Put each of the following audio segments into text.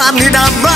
planinama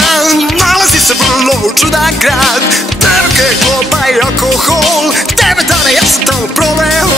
Nalazi se vrlo čudan grad. Devke, globa i alkohol Devet dana ja sam tamo proveo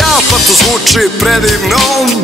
Ja pa to zvuči predivno.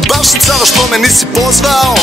Baš sam sada što me nisi pozvao.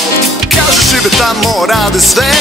Kažu žive tamo, rade sve.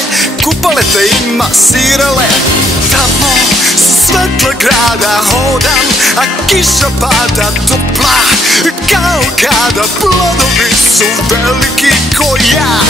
Kupalete ima sirale. Tamo sa svetla grada hodam A kiša pada topla. Kao kada plodovi su veliki ko ja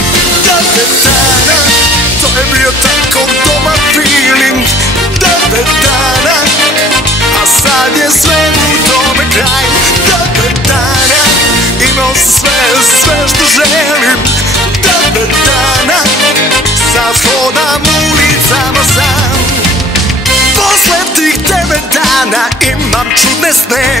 dana imam čudne sne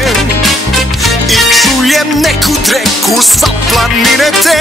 I čujem neku dreku sa planine te.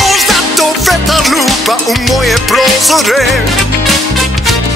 Možda to vetar lupa u moje prozore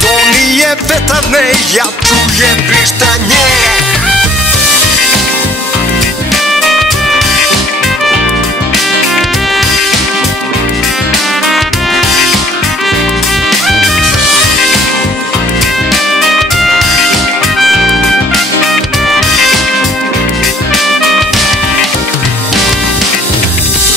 To nije vetar, ne, ja čujem vrištanje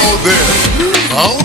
go there. Now?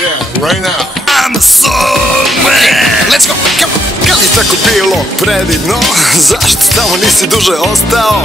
yeah, right now. I'm so mad Let's go. Come on. Kad je tako bilo predivno Zašto tamo nisi duže ostao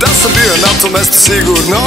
Da sam bio na tom mestu sigurno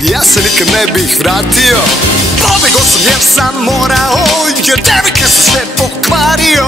Ja se nikad ne bih vratio Pobego sam jer sam morao Jer devike sam sve pokvario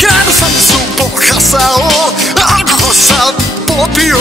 Hranu sam su pohasao Alkohol sam popio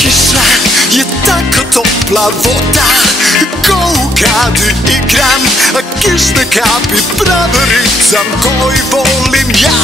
Kiša je tako topla voda kad igram kišne kapi pravi ritam Koji volim ja.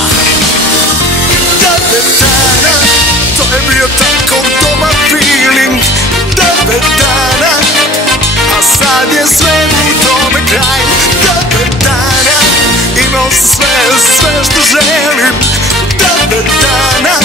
Devet dana, to je bio tako dobar feeling. Devet dana, a sad je sve u tome kraj. Devet dana, imao sam sve, sve što želim. Devet dana,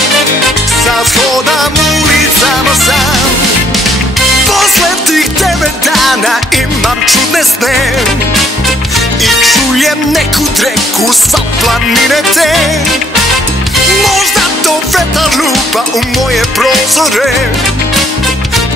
sad hodam ulicama sam. Posle tih devet dana imam čudne sne I čujem neku dreku sa planine te. Možda to vetar lupa u moje prozore.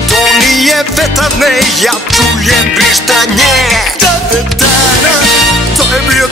To nije vetar, ne, ja čujem vrištanje. Devet dana, to je bio